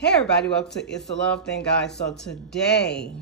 Hey everybody, welcome to It's a Love Thang, guys. So today,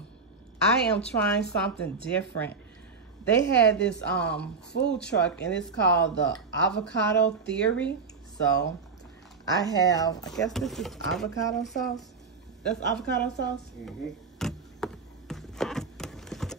I am trying something different. They had this um food truck and it's called the Avocado Theory. So I have, I guess this is avocado sauce. That's avocado sauce? Mm -hmm.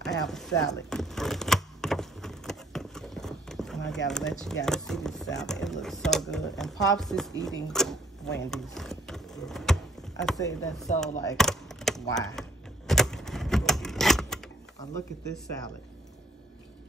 I have a salad. And I gotta let you guys see this salad. It looks so good. And Pops is eating Wendy's. I say that so like, why? I look at this salad.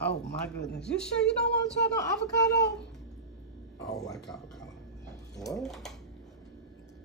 Oh my goodness. You sure you don't want to try no avocado? I don't like avocado. What?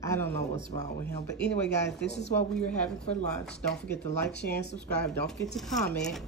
I don't know what's wrong with him. But anyway, guys, this is what we are having for lunch. Don't forget to like, share, and subscribe. Don't forget to comment.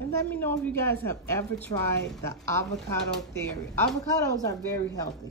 And let me know if you guys have ever tried the avocado theory. Avocados are very healthy.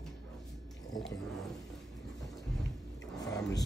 Okay find me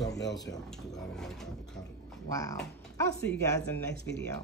something else healthy because I don't like avocado. Wow. I'll see you guys in the next video.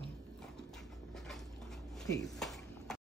Peace.